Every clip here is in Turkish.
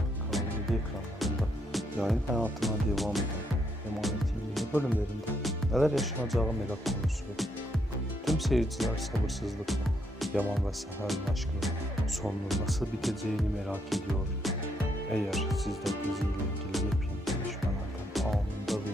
Kanal 7 ekranlarında yayın hayatına devam eden Emanet'in yeni bölümlerinde neler yaşanacağı merak konusu. Tüm seyirciler sabırsızlıkla Yaman ve Seher'in aşkının sonunun nasıl biteceğini merak ediyor. Eğer siz de diziyle ilgili yepyeni gelişmelerden anında ve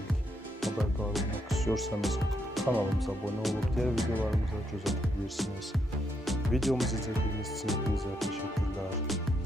haberdar olmak istiyorsanız kanalımıza abone olup diğer videolarımıza göz atabilirsiniz. Videomuzu izlediğiniz için hepinize teşekkürler.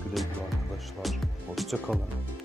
Güle güle arkadaşlar. Hoşçakalın.